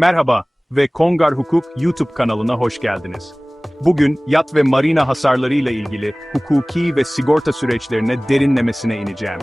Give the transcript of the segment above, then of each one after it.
Merhaba ve Kongar Hukuk YouTube kanalına hoş geldiniz. Bugün yat ve marina hasarları ile ilgili hukuki ve sigorta süreçlerine derinlemesine ineceğim.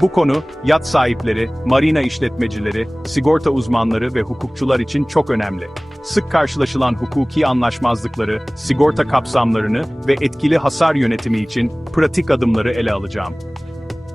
Bu konu, yat sahipleri, marina işletmecileri, sigorta uzmanları ve hukukçular için çok önemli. Sık karşılaşılan hukuki anlaşmazlıkları, sigorta kapsamlarını ve etkili hasar yönetimi için pratik adımları ele alacağım.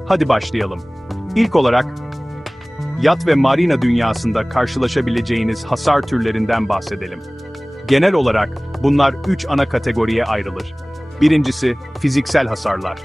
Hadi başlayalım. İlk olarak, yat ve marina dünyasında karşılaşabileceğiniz hasar türlerinden bahsedelim. Genel olarak bunlar üç ana kategoriye ayrılır. Birincisi, fiziksel hasarlar.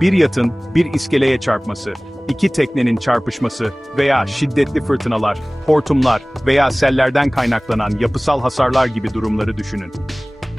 Bir yatın bir iskeleye çarpması, iki teknenin çarpışması veya şiddetli fırtınalar, hortumlar veya sellerden kaynaklanan yapısal hasarlar gibi durumları düşünün.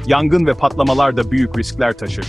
Yangın ve patlamalar da büyük riskler taşır.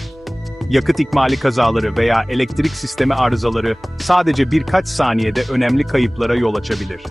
Yakıt ikmali kazaları veya elektrik sistemi arızaları sadece birkaç saniyede önemli kayıplara yol açabilir.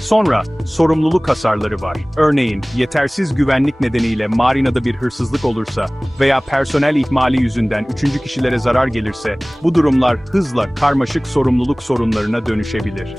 Sonra, sorumluluk hasarları var. Örneğin, yetersiz güvenlik nedeniyle marinada bir hırsızlık olursa veya personel ihmali yüzünden üçüncü kişilere zarar gelirse, bu durumlar hızla karmaşık sorumluluk sorunlarına dönüşebilir.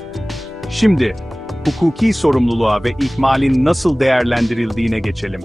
Şimdi, hukuki sorumluluğa ve ihmalin nasıl değerlendirildiğine geçelim.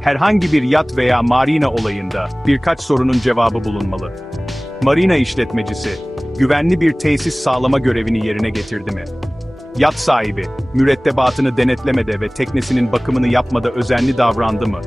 Herhangi bir yat veya marina olayında birkaç sorunun cevabı bulunmalı. Marina işletmecisi, güvenli bir tesis sağlama görevini yerine getirdi mi? Yat sahibi, mürettebatını denetlemede ve teknesinin bakımını yapmada özenli davrandı mı?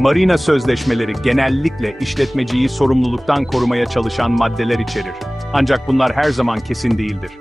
Marina sözleşmeleri genellikle işletmeciyi sorumluluktan korumaya çalışan maddeler içerir. Ancak bunlar her zaman kesin değildir.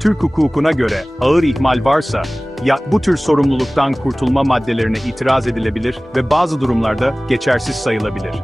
Türk hukukuna göre ağır ihmal varsa, ya bu tür sorumluluktan kurtulma maddelerine itiraz edilebilir ve bazı durumlarda geçersiz sayılabilir.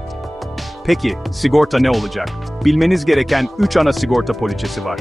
Peki, sigorta ne olacak? Bilmeniz gereken 3 ana sigorta poliçesi var.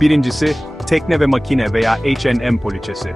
Birincisi, tekne ve makine veya H&M poliçesi.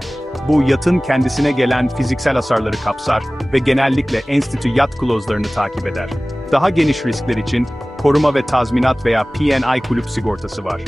Bu yatın kendisine gelen fiziksel hasarları kapsar ve genellikle enstitü yat klozlarını takip eder. Daha geniş riskler için koruma ve tazminat veya P&I kulüp sigortası var.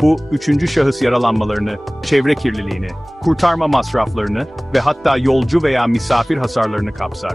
Bu, üçüncü şahıs yaralanmalarını, çevre kirliliğini, kurtarma masraflarını ve hatta yolcu veya misafir hasarlarını kapsar.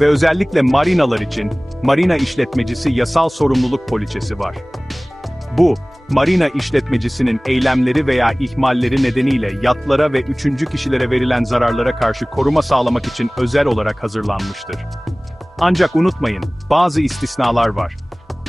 Ve özellikle marinalar için, marina işletmecisi yasal sorumluluk poliçesi var. Bu, marina işletmecisinin eylemleri veya ihmalleri nedeniyle yatlara ve üçüncü kişilere verilen zararlara karşı koruma sağlamak için özel olarak hazırlanmıştır. Ancak unutmayın, bazı istisnalar var.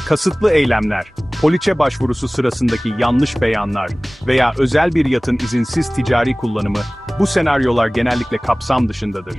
Kasıtlı eylemler, poliçe başvurusu sırasındaki yanlış beyanlar veya özel bir yatın izinsiz ticari kullanımı, bu senaryolar genellikle kapsam dışındadır.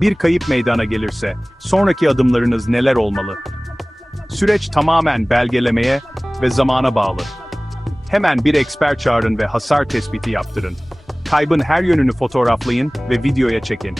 Bir kayıp meydana gelirse, sonraki adımlarınız neler olmalı? Süreç tamamen belgelemeye ve zamana bağlı. Hemen bir eksper çağırın ve hasar tespiti yaptırın. Kaybın her yönünü fotoğraflayın ve videoya çekin.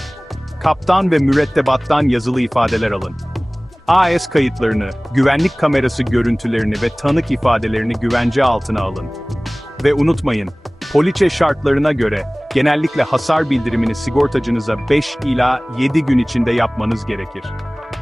Kaptan ve mürettebattan yazılı ifadeler alın. AS kayıtlarını, güvenlik kamerası görüntülerini ve tanık ifadelerini güvence altına alın. Ve unutmayın, poliçe şartlarına göre genellikle hasar bildirimini sigortacınıza 5 ila 7 gün içinde yapmanız gerekir.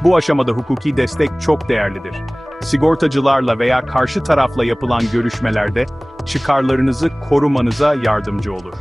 Bu aşamada hukuki destek çok değerlidir. Sigortacılarla veya karşı tarafla yapılan görüşmelerde çıkarlarınızı korumanıza yardımcı olur.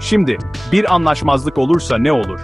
Şimdi, bir anlaşmazlık olursa ne olur?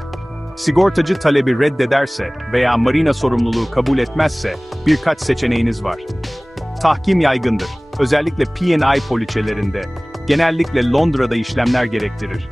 Sigortacı talebi reddederse veya marina sorumluluğu kabul etmezse birkaç seçeneğiniz var. Tahkim yaygındır. Özellikle P&I poliçelerinde. Genellikle Londra'da işlemler gerektirir.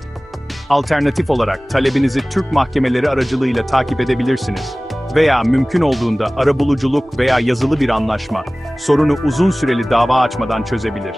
Alternatif olarak talebinizi Türk mahkemeleri aracılığıyla takip edebilirsiniz. Veya mümkün olduğunda arabuluculuk veya yazılı bir anlaşma, sorunu uzun süreli dava açmadan çözebilir.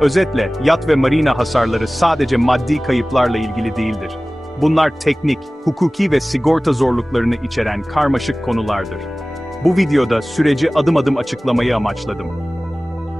Özetle, yat ve marina hasarları sadece maddi kayıplarla ilgili değildir. Bunlar teknik, hukuki ve sigorta zorluklarını içeren karmaşık konulardır. Bu videoda süreci adım adım açıklamayı amaçladım.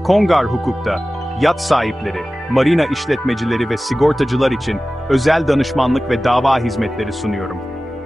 Kongar hukukta, yat sahipleri, marina işletmecileri ve sigortacılar için özel danışmanlık ve dava hizmetleri sunuyorum.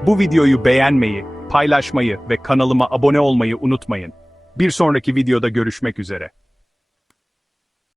Bu videoyu beğenmeyi, paylaşmayı ve kanalıma abone olmayı unutmayın. Bir sonraki videoda görüşmek üzere.